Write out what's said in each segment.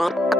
Yeah.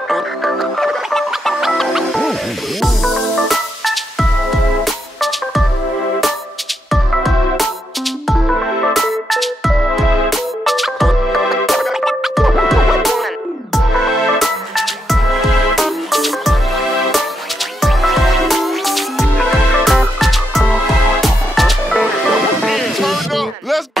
Let's go.